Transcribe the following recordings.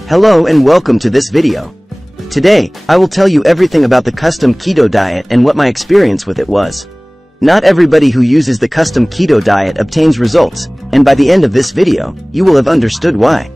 Hello and welcome to this video. Today, I will tell you everything about the custom keto diet and what my experience with it was. Not everybody who uses the custom keto diet obtains results, and by the end of this video, you will have understood why.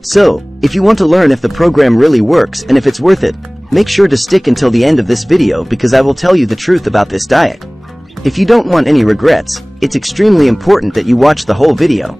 So, if you want to learn if the program really works and if it's worth it, make sure to stick until the end of this video because I will tell you the truth about this diet. If you don't want any regrets, it's extremely important that you watch the whole video.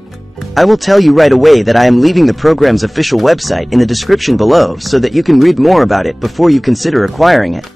I will tell you right away that I am leaving the program's official website in the description below so that you can read more about it before you consider acquiring it.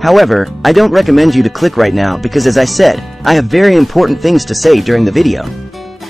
However, I don't recommend you to click right now because as I said, I have very important things to say during the video.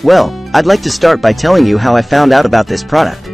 Well, I'd like to start by telling you how I found out about this product.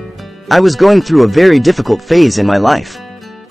I was going through a very difficult phase in my life.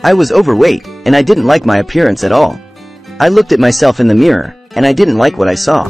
I was overweight, and I didn't like my appearance at all. I looked at myself in the mirror, and I didn't like what I saw.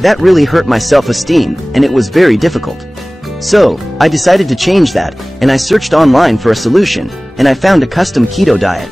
That really hurt my self-esteem, and it was very difficult. So, I decided to change that, and I searched online for a solution, and I found a custom keto diet.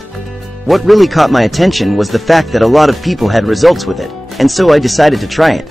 What really caught my attention was the fact that a lot of people had results with it, and so I decided to try it.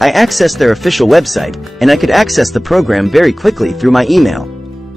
I accessed their official website, and I could access the program very quickly through my email.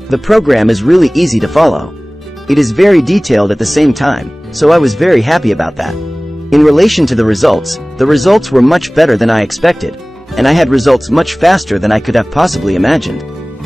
The program is really easy to follow. It is very detailed at the same time, so I was very happy about that. In relation to the results, the results were much better than I expected, and I had results much faster than I could have possibly imagined.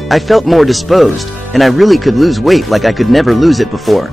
I felt more disposed, and I really could lose weight like I could never lose it before.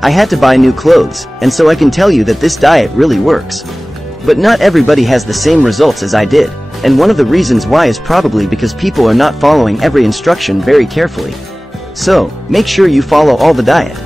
I had to buy new clothes, and so I can tell you that this diet really works. But not everybody has the same results as I did, and one of the reasons why is probably because people are not following every instruction very carefully. So, make sure you follow all the diet.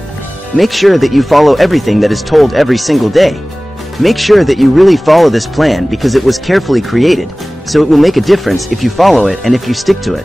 Make sure that you follow everything that is told every single day, Make sure that you really follow this plan because it was carefully created, so it will make a difference if you follow it and if you stick to it.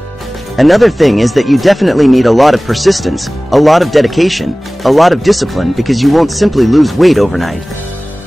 Another thing is that you definitely need a lot of persistence, a lot of dedication, a lot of discipline because you won't simply lose weight overnight.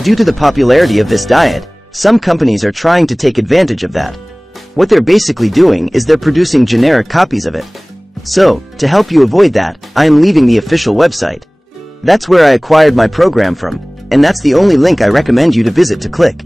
Due to the popularity of this diet, some companies are trying to take advantage of that. What they're basically doing is they're producing generic copies of it. So, to help you avoid that, I am leaving the official website. That's where I acquired my program from, and that's the only link I recommend you to visit to click.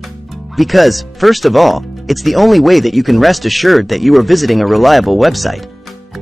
Because, first of all, it's the only way that you can rest assured that you are visiting a reliable website.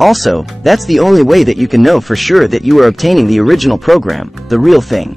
Also, that's the only way that you can know for sure that you are obtaining the original program, the real thing.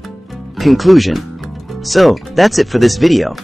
Conclusion. So, that's it for this video.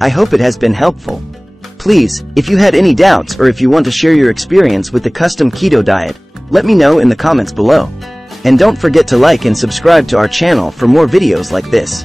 I hope it has been helpful. Please, if you had any doubts or if you want to share your experience with the custom keto diet, let me know in the comments below. And don't forget to like and subscribe to our channel for more videos like this.